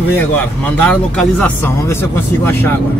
Vamos ver agora. Mandaram localização. Vamos ver se eu consigo achar agora.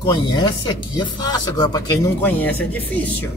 Conhece aqui é fácil, agora pra quem não conhece é difícil.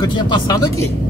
Que eu tinha passado aqui.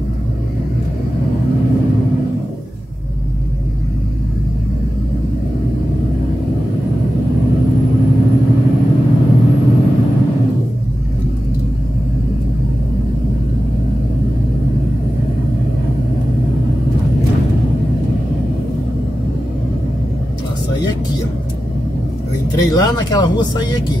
Lá naquela rua, saí aqui.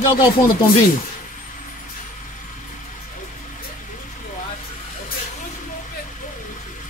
Onde é o galpão da Tombini?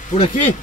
Por aqui?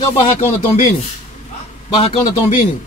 É o barracão da Tombini? Barracão da Tombini?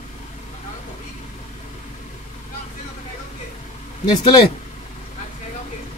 Nestlé?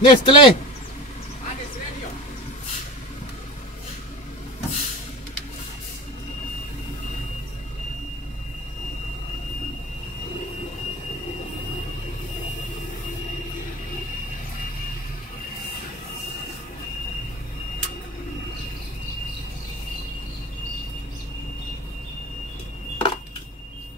Nestlé?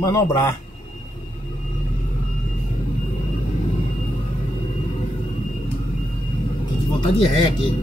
Manobrar. Tem que voltar de ré aqui.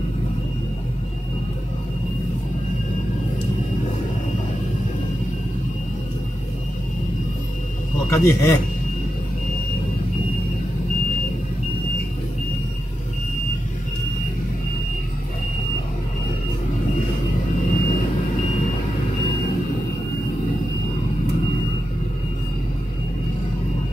Colocar de ré.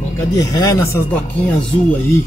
Colocar de ré nessas doquinhas azul aí.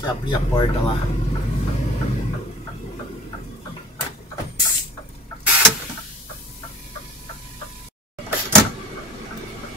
Que abrir a porta lá.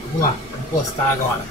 Vamos lá, vamos postar agora.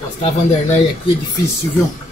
Postar Vanderlei aqui é difícil, viu?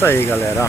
Isso aí, galera.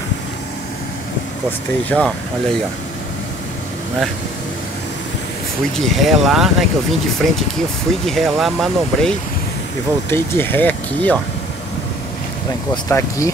Encostei já, olha aí, ó. Né? Fui de ré lá, né? Que eu vim de frente aqui, eu fui de ré lá, manobrei e voltei de ré aqui, ó. Pra encostar aqui,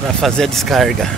pra fazer a descarga.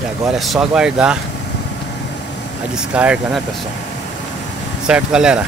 E agora é só aguardar a descarga, né, pessoal? Certo, galera?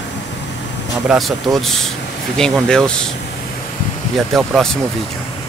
Um abraço a todos. Fiquem com Deus. E até o próximo vídeo.